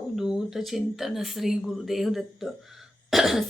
अवधूत चिंतन श्री गुरुदेव दत्त.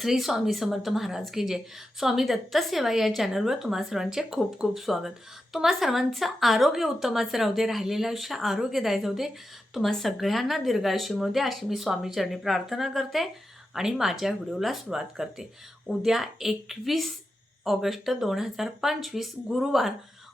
श्री स्वामी समर्थ महाराज की जय. स्वामी दत्त सेवा या चॅनलवर तुम्हा सर्वांचे खूप खूप स्वागत. तुम्हा सर्वांचं आरोग्य उत्तमाचं राहू दे राहिलेलं आयुष्य आरोग्यदायी जाऊ दे. तुम्हा सगळ्यांना दीर्घायुष्य मिळू दे अशी मी स्वामीचरणी प्रार्थना करते आणि माझ्या व्हिडिओला सुरुवात करते. उद्या एकवीस ऑगस्ट दोन हजार पंचवीस गुरुवार.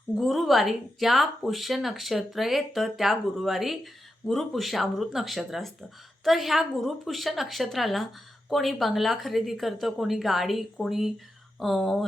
गुरुवारी ज्या पुष्य नक्षत्र येतं त्या गुरुवारी गुरुपुष्य अमृत नक्षत्र असतं. तर ह्या गुरुपुष्य नक्षत्राला कोणी बंगला खरेदी करतं कोणी गाडी कोणी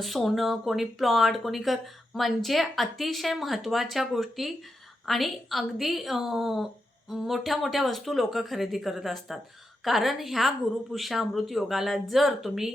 सोनं कोणी प्लॉट कोणी कर म्हणजे अतिशय महत्त्वाच्या गोष्टी आणि अगदी मोठ्या मोठ्या वस्तू लोक खरेदी करत असतात. कारण ह्या गुरुपुष्य अमृत योगाला जर तुम्ही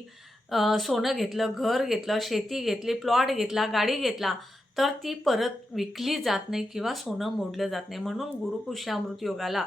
सोनं घेतलं घर घेतलं शेती घेतली प्लॉट घेतला गाडी घेतला तर ती परत विकली जात नाही किंवा सोनं मोडलं जात नाही. म्हणून गुरुपुष्यामृत योगाला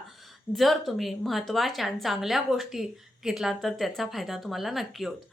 जर तुम्ही महत्त्वाच्या आणि चांगल्या गोष्टी घेतला तर त्याचा फायदा तुम्हाला नक्की होतो.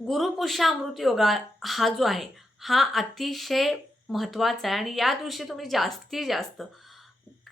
गुरुपुष्यामृत योगा हा जो आहे हा अतिशय महत्त्वाचा आहे. आणि या दिवशी तुम्ही जास्तीत जास्त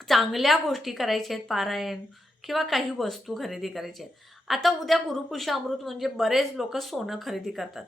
चांगल्या गोष्टी करायच्या आहेत पारायण किंवा काही वस्तू खरेदी करायच्या आहेत. आता उद्या गुरुपुष्य अमृत म्हणजे बरेच लोक सोनं खरेदी करतात.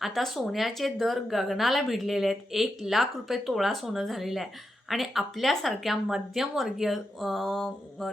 आता सोन्याचे दर गगनाला भिडलेले आहेत. एक लाख रुपये तोळा सोनं झालेलं आहे. आणि आपल्यासारख्या मध्यमवर्गीय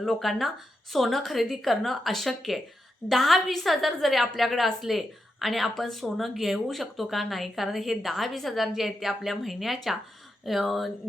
लोकांना सोनं खरेदी करणं अशक्य आहे. दहा वीस हजार जरी आपल्याकडे असले आणि आपण सोनं घेऊ शकतो का नाही? कारण हे दहा वीस हजार जे आहेत ते आपल्या महिन्याच्या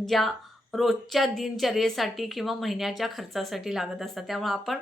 ज्या रोजच्या दिनचर्येसाठी किंवा महिन्याच्या खर्चासाठी लागत असतात. त्यामुळे आपण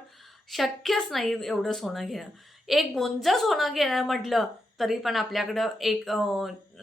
शक्यच नाही एवढं सोनं घेणं. एक गुंज सोनं घेणं म्हटलं तरी पण आपल्याकडं एक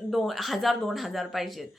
दोन हजार दोन हजार पाहिजेत.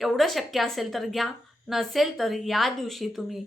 एवढं शक्य असेल तर घ्या नसेल तर या दिवशी तुम्ही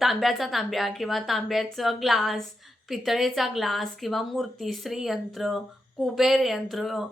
तांब्याचा तांब्या किंवा तांब्याचं ग्लास पितळेचा ग्लास किंवा मूर्ती श्रीयंत्र कुबेर यंत्र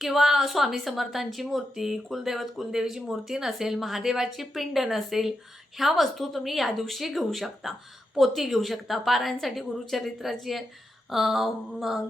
किंवा स्वामी समर्थांची मूर्ती कुलदैवत कुलदेवीची मूर्ती नसेल महादेवाची पिंड नसेल ह्या वस्तू तुम्ही या दिवशी घेऊ शकता पोती घेऊ शकता. पारायणसाठी गुरुचरित्राची आहे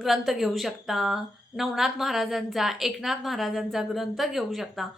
ग्रंथ घेऊ शकता. नवनाथ महाराजांचा एकनाथ महाराजांचा ग्रंथ घेऊ शकता.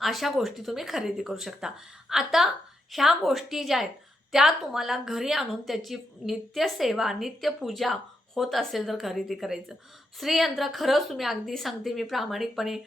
अशा गोष्टी तुम्ही खरेदी करू शकता. आता ह्या गोष्टी ज्या आहेत त्या तुम्हाला घरी आणून त्याची नित्यसेवा नित्यपूजा होत असेल तर खरेदी करायचं. श्रीयंत्र खरंच तुम्ही अगदी सांगते मी प्रामाणिकपणे.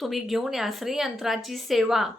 तुम्ही घेऊन या. श्रीयंत्राची सेवा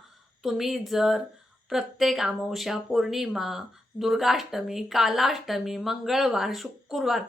तुम्ही जर प्रत्येक अमावस्या पौर्णिमा दुर्गाष्टमी कालाष्टमी मंगळवार शुक्रवार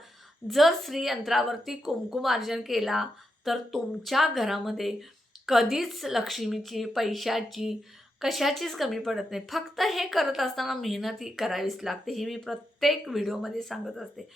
जर श्रीयंत्रावरती कुंकुमार्जन केला तर तुमच्या घरामध्ये कधीच लक्ष्मीची पैशाची कशाचीच कमी पडत नाही. फक्त हे करत असताना मेहनत ही करावीच लागते ही मी प्रत्येक व्हिडिओमध्ये सांगत असते.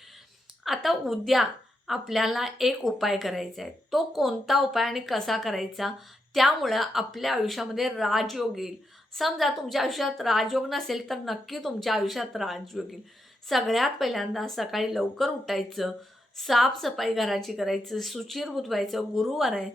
आता उद्या आपल्याला एक उपाय करायचा आहे. तो कोणता उपाय आणि कसा करायचा? त्यामुळं आपल्या आयुष्यामध्ये राजयोग येईल. समजा तुमच्या आयुष्यात राजयोग नसेल तर नक्की तुमच्या आयुष्यात राजयोग येईल. सगळ्यात पहिल्यांदा सकाळी लवकर उठायचं साफसफाई घराची करायचं सुचीर बुधवायचं गुरुवार आहे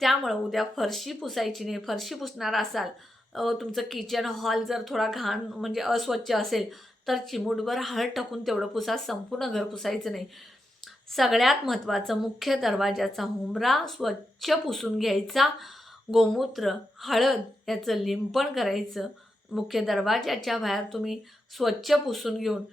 त्यामुळं उद्या फरशी पुसायची नाही. फरशी पुसणार असाल तुमचं किचन हॉल जर थोडा घाण म्हणजे अस्वच्छ असेल तर चिमूटभर हळद टाकून तेवढं पुसा. संपूर्ण घर पुसायचं नाही. सगळ्यात महत्त्वाचं मुख्य दरवाजाचा हुमरा स्वच्छ पुसून घ्यायचा. गोमूत्र हळद याचं लिंपण करायचं. मुख्य दरवाजाच्या बाहेर तुम्ही स्वच्छ पुसून घेऊन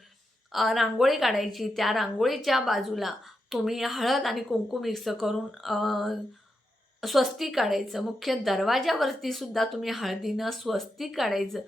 रांगोळी काढायची. त्या रांगोळीच्या बाजूला तुम्ही हळद आणि कुंकू मिक्स करून स्वस्ती स्वस्तिक काढायचं. मुख्य दरवाजावरती सुद्धा तुम्ही हळदीनं स्वस्तिक काढायचं.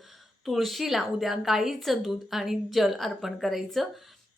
तुळशीला उद्या गाईचं दूध आणि जल अर्पण करायचं.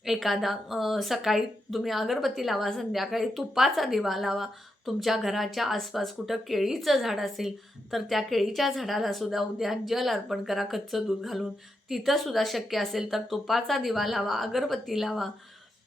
एखादा सकाळी तुम्ही अगरबत्ती लावा संध्याकाळी तुपाचा दिवा लावा. तुमच्या घराच्या आसपास कुठं केळीचं झाड असेल तर त्या केळीच्या झाडाला सुद्धा उद्या जल अर्पण करा कच्चं दूध घालून. तिथं सुद्धा शक्य असेल तर तुपाचा दिवा लावा अगरबत्ती लावा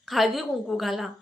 हळदी कुंकू घाला.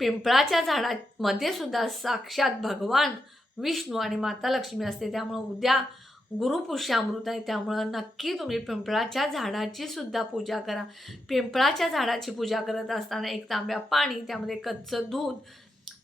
पिंपळाच्या झाडामध्ये सुद्धा साक्षात भगवान विष्णू आणि माता लक्ष्मी असते. त्यामुळं उद्या गुरुपुष्यामृत आहे. त्यामुळं नक्की तुम्ही पिंपळाच्या झाडाची सुद्धा पूजा करा. पिंपळाच्या झाडाची पूजा करत असताना एक तांब्या पाणी त्यामध्ये कच्चं दूध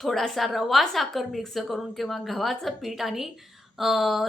थोडासा रवा साखर मिक्स करून किंवा गव्हाचं पीठ आणि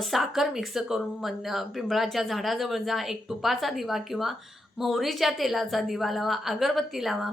साखर मिक्स करून मन पिंपळाच्या झाडाजवळ जा एक तुपाचा दिवा किंवा मोहरीच्या तेलाचा दिवा लावा अगरबत्ती लावा.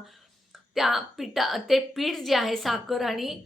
त्या पिठा ते पीठ जे आहे साखर आणि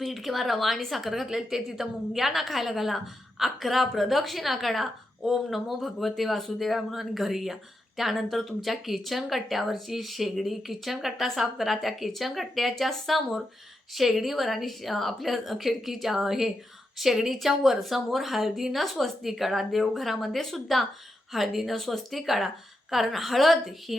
पीठ किंवा रवा आणि साखर घातलेलं ते तिथं मुंग्यांना खायला घाला. अकरा प्रदक्षिणा काढा. ओम नमो भगवते वासुदेवा म्हणून आणि घरी या. त्यानंतर तुमच्या किचन कट्ट्यावरची शेगडी किचन कट्टा साफ करा. त्या किचन कट्ट्याच्या समोर शेगडीवर आणि श- आपल्या खिडकीच्या हे शेगडीच्या वर समोर हळदीनं स्वस्ती काढा. देवघरामध्ये सुद्धा हळदीनं स्वस्ती काढा. कारण हळद ही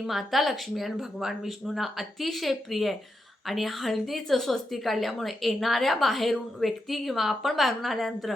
माता लक्ष्मी आणि भगवान विष्णूंना अतिशय प्रिय आहे. आणि हळदीचं स्वस्ती काढल्यामुळे येणाऱ्या बाहेरून व्यक्ती किंवा आपण बाहेरून आल्यानंतर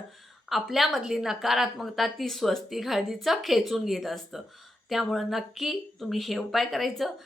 आपल्यामधली नकारात्मकता ती स्वस्तिक हळदीचं खेचून घेत असतं. त्यामुळं नक्की तुम्ही हे उपाय करायचं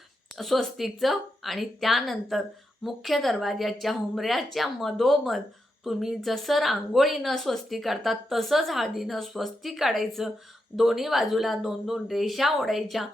स्वस्तिकचं आणि त्यानंतर मुख्य दरवाज्याच्या हुमऱ्याच्या मधोमध तुम्ही जसं रांगोळीनं स्वस्ती काढतात तसंच हळदीनं स्वस्ती काढायचं. दोन्ही बाजूला दोन दोन रेषा ओढायच्या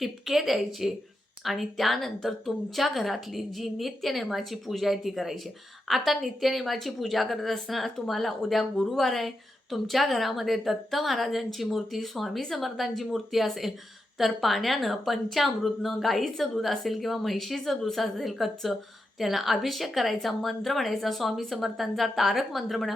टिपके द्यायचे. आणि त्यानंतर तुमच्या घरातली जी नित्यनेमाची पूजा आहे ती करायची. आता नित्यनेमाची पूजा करत असताना तुम्हाला उद्या गुरुवार आहे. तुमच्या घरामध्ये दत्त महाराजांची मूर्ती स्वामी समर्थांची मूर्ती असेल तर पाण्यानं पंचामृतनं गाईचं दूध असेल किंवा म्हैशीचं दूध असेल कच्चं त्याला अभिषेक करायचा मंत्र म्हणायचा स्वामी समर्थांचा तारक मंत्र म्हणा.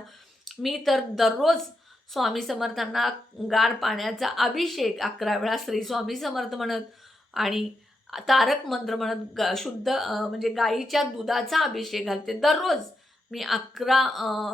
मी तर दररोज स्वामी समर्थांना गार पाण्याचा अभिषेक अकरा वेळा श्री स्वामी समर्थ म्हणत आणि तारक मंत्र म्हणत ग शुद्ध म्हणजे गाईच्या दुधाचा अभिषेक घालते. दररोज मी अकरा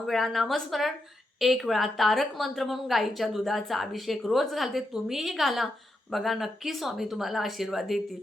वेळा नामस्मरण एक वेळा तारक मंत्र म्हणून गाईच्या दुधाचा अभिषेक रोज घालते. तुम्हीही घाला. बघा नक्की स्वामी तुम्हाला आशीर्वाद देतील.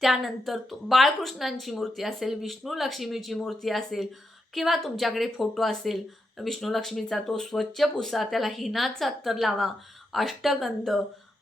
त्यानंतर तो बाळकृष्णांची मूर्ती असेल विष्णू लक्ष्मीची मूर्ती असेल किंवा तुमच्याकडे फोटो असेल विष्णू लक्ष्मीचा तो स्वच्छ पुसा त्याला हिनाचा अत्तर लावा अष्टगंध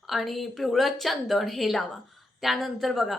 आणि पिवळं चंदन हे लावा. त्यानंतर बघा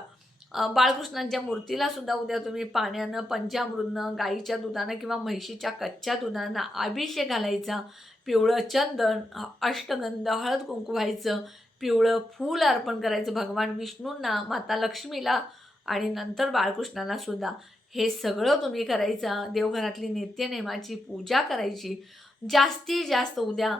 बाळकृष्णांच्या मूर्तीला सुद्धा उद्या तुम्ही पाण्यानं पंचामृतनं गाईच्या दुधानं किंवा म्हैशीच्या कच्च्या दुधानं अभिषेक घालायचा. पिवळं चंदन अष्टगंध हळद कुंकू व्हायचं. पिवळं फूल अर्पण करायचं. भगवान विष्णूंना माता लक्ष्मीला आणि नंतर बाळकृष्णाला सुद्धा. हे सगळं तुम्ही करायचं. देवघरातली नित्यनेमाची पूजा करायची. जास्तीत जास्त उद्या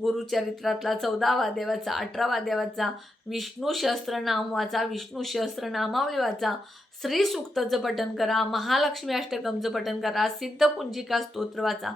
गुरुचरित्रातला चौदावा देवाचा अठरावा देवाचा विष्णू सहस्त्रनाम वाचा विष्णू सहस्त्रनामावली वाचा. श्री सुक्तचं पठन करा महालक्ष्मी अष्टकमचं पठन करा सिद्धपुंजिका स्तोत्र वाचा.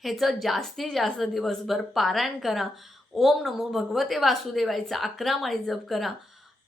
ह्याचं जास्तीत जास्त दिवसभर पारायण करा. ओम नमो भगवते वासुदेवायचा. अकरा माळी जप करा.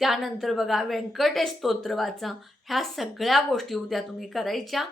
त्यानंतर बघा व्यंकटेश स्तोत्र वाचा. ह्या सगळ्या गोष्टी उद्या तुम्ही करायच्या.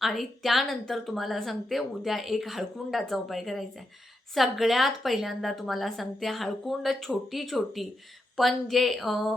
आणि त्यानंतर तुम्हाला सांगते उद्या एक हळकुंडाचा उपाय करायचा आहे. सगळ्यात पहिल्यांदा तुम्हाला सांगते हळकुंड छोटी छोटी. पण जे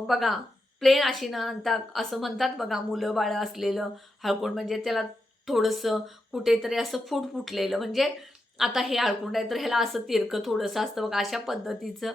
बघा प्लेन अशी ना आणता असं म्हणतात बघा मुलं बाळं असलेलं हळकुंड. म्हणजे त्याला थोडंसं कुठेतरी असं फूट फुटलेलं. म्हणजे आता हे हळकुंड आहे तर ह्याला असं तिरकं थोडंसं असतं. बघा अशा पद्धतीचं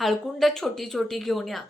हळकुंड छोटी छोटी घेऊन या.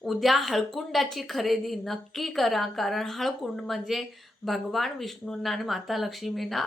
उद्या हळकुंडाची खरेदी नक्की करा कारण हळकुंड म्हणजे भगवान विष्णूंना आणि माता लक्ष्मींना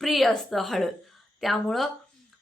प्रिय असतं हळद. त्यामुळं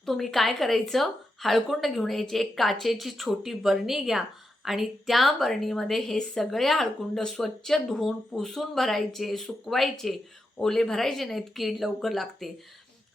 तुम्ही काय करायचं? हळकुंड घेऊन यायची. एक काचेची छोटी बरणी घ्या आणि त्या बरणीमध्ये हे सगळे हळकुंड स्वच्छ धुवून पुसून भरायचे सुकवायचे. ओले भरायचे नाहीत कीड लवकर लागते.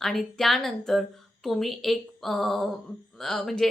आणि त्यानंतर तुम्ही एक म्हणजे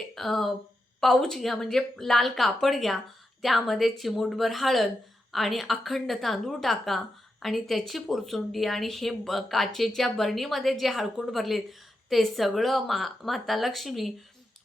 पाऊच घ्या म्हणजे लाल कापड घ्या त्यामध्ये चिमूटभर हळद आणि अखंड तांदूळ टाका आणि त्याची पुरचुंडी आणि हे ब काचेच्या बरणीमध्ये जे हळकुंड भरलेत ते सगळं मा माता लक्ष्मी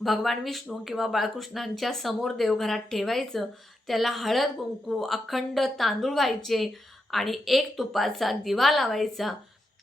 भगवान विष्णू किंवा बाळकृष्णांच्या समोर देवघरात ठेवायचं. त्याला हळद कुंकू अखंड तांदूळ व्हायचे आणि एक तुपाचा दिवा लावायचा.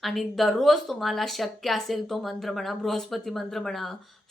आणि दररोज तुम्हाला शक्य असेल तो मंत्र म्हणा बृहस्पती मंत्र म्हणा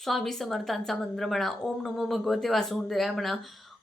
स्वामी समर्थांचा मंत्र म्हणा ओम नमो भगवते वासुदेवाय म्हणा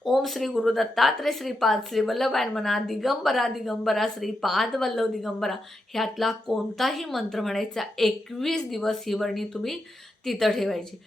ओम श्री गुरु दत्तात्रय श्रीपाद श्री वल्लभायन म्हणा दिगंबरा दिगंबरा श्रीपाद वल्लभ दिगंबरा ह्यातला कोणताही मंत्र म्हणायचा एकवीस दिवस ही वर्णी तुम्ही तिथं ठेवायची.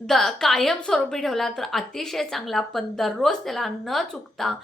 द कायम स्वरूपी ठेवला तर अतिशय चांगला पण दररोज त्याला न चुकता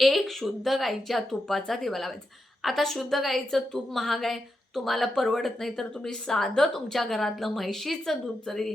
एक शुद्ध गाईच्या तुपाचा दिवा लावायचा. आता शुद्ध गाईचं तूप महाग आहे तुम्हाला परवडत नाही तर तुम्ही साधं तुमच्या घरातलं म्हैशीचं दूध जरी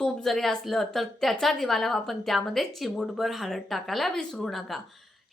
तूप जरी असलं तर त्याचा दिवाला आपण त्यामध्ये चिमूटभर हळद टाकायला विसरू नका.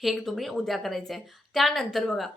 हे तुम्ही उद्या करायचं आहे त्यानंतर बघा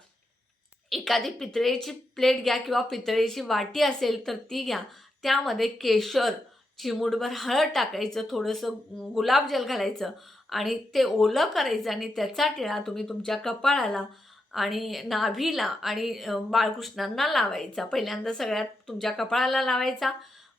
एखादी पितळेची प्लेट घ्या किंवा पितळेची वाटी असेल तर ती घ्या. त्यामध्ये केशर चिमूटभर हळद टाकायचं थोडंसं गुलाबजल घालायचं आणि ते ओलं करायचं आणि त्याचा टिळा तुम्ही तुमच्या कपाळाला आणि नाभीला आणि बाळकृष्णांना लावायचा. पहिल्यांदा सगळ्यात तुमच्या कपाळाला लावायचा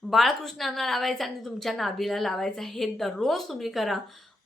बाळकृष्णांना लावायचा आणि तुमच्या नाभीला लावायचा. हे दररोज तुम्ही करा.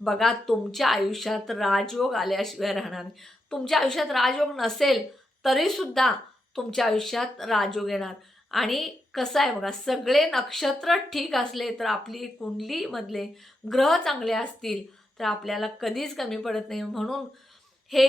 बघा तुमच्या आयुष्यात राजयोग आल्याशिवाय राहणार नाही. तुमच्या आयुष्यात राजयोग नसेल तरीसुद्धा तुमच्या आयुष्यात राजयोग येणार. आणि कसं आहे बघा सगळे नक्षत्र ठीक असले तर आपली कुंडलीमधले ग्रह चांगले असतील तर आपल्याला कधीच कमी पडत नाही. म्हणून हे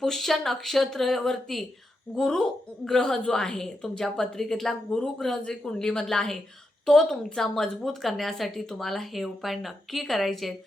पुष्य नक्षत्रवरती गुरु ग्रह जो आहे तुमच्या पत्रिकेतला गुरु ग्रह जे कुंडलीमधला आहे तो तुमचा मजबूत करण्यासाठी तुम्हाला हे उपाय नक्की करायचे आहेत.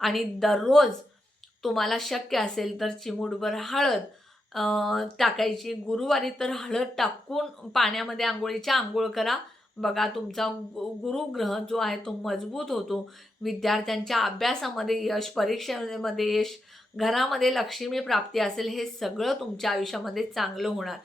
आणि दररोज तुम्हाला शक्य असेल तर चिमूटभर हळद टाकायची. गुरुवारी तर हळद टाकून पाण्यामध्ये आंघोळीच्या आंघोळ करा. बघा तुमचा गु- गुरुग्रह जो आहे तो मजबूत होतो. विद्यार्थ्यांच्या अभ्यासामध्ये यश परीक्षेमध्ये यश घरामध्ये लक्ष्मी प्राप्ती असेल हे सगळं तुमच्या आयुष्यामध्ये चांगलं होणार.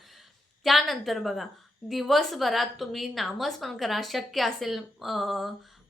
त्यानंतर बघा दिवसभरात तुम्ही नामस्मरण करा. शक्य असेल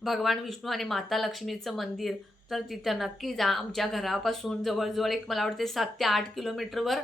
भगवान विष्णू आणि माता लक्ष्मीचं मंदिर तर तिथं नक्की जा. आमच्या घरापासून जवळजवळ एक मला वाटते सात ते आठ किलोमीटरवर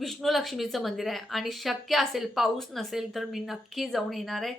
विष्णू लक्ष्मीचं मंदिर आहे. आणि शक्य असेल पाऊस नसेल तर मी नक्की जाऊन येणार आहे.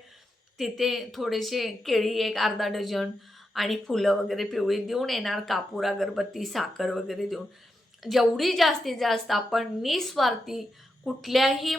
तिथे थोडेसे केळी एक अर्धा डझन आणि फुलं वगैरे पिवळी देऊन येणार कापूर अगरबत्ती साखर वगैरे देऊन. जेवढी जास्तीत जास्त आपण निस्वार्थी कुठल्याही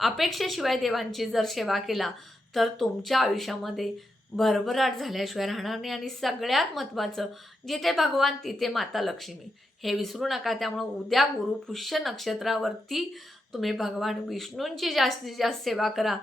अपेक्षेशिवाय देवांची जर सेवा केला तर तुमच्या आयुष्यामध्ये भरभराट झाल्याशिवाय राहणार नाही. आणि सगळ्यात महत्त्वाचं जिथे भगवान तिथे माता लक्ष्मी. हे विसरू नका. त्यामुळं उद्या गुरु पुष्य नक्षत्रावरती तुम्ही भगवान विष्णूंची जास्तीत जास्त सेवा करा.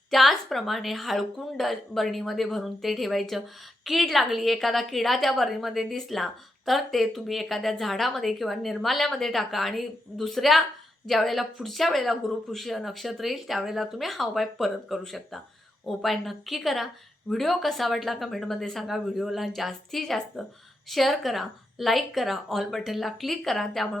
त्याचप्रमाणे हळकुंड बरणीमध्ये भरून ते ठेवायचं. कीड लागली एखादा किडा त्या बरणीमध्ये दिसला तर ते तुम्ही एखाद्या झाडामध्ये किंवा निर्माल्यामध्ये टाका आणि दुसऱ्या ज्या वेळेला पुढच्या वेळेला गुरुपुष्य नक्षत्र येईल त्यावेळेला तुम्ही हा उपाय परत करू शकता. उपाय नक्की करा. व्हिडिओ कसा वाटला कमेंटमध्ये सांगा. व्हिडिओला जास्तीत जास्त शेअर करा लाईक करा ऑल बटनला क्लिक करा. त्यामुळे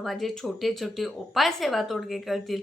माझे छोटे छोटे उपाय सेवा तोडगे कळतील.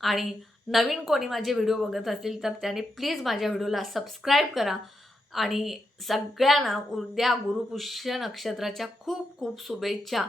आणि नवीन कोणी माझे व्हिडिओ बघत असतील तर त्याने प्लीज माझ्या व्हिडिओला सबस्क्राईब करा. आणि सगळ्यांना उद्या गुरुपुष्य नक्षत्राच्या खूप खूप शुभेच्छा.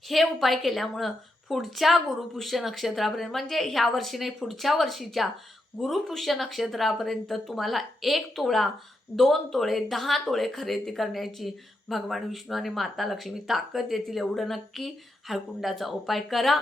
हे उपाय केल्यामुळं पुढच्या गुरुपुष्य नक्षत्रापर्यंत म्हणजे ह्या वर्षी नाही पुढच्या वर्षीच्या गुरुपुष्य नक्षत्रापर्यंत तुम्हाला एक तोळा दोन तोळे दहा तोळे खरेदी करण्याची भगवान विष्णू आणि माता लक्ष्मी ताकद देतील एवढं नक्की हळकुंडाचा उपाय करा.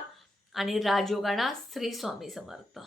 आणि राजयोगाना श्री स्वामी समर्थ.